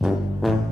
Bye.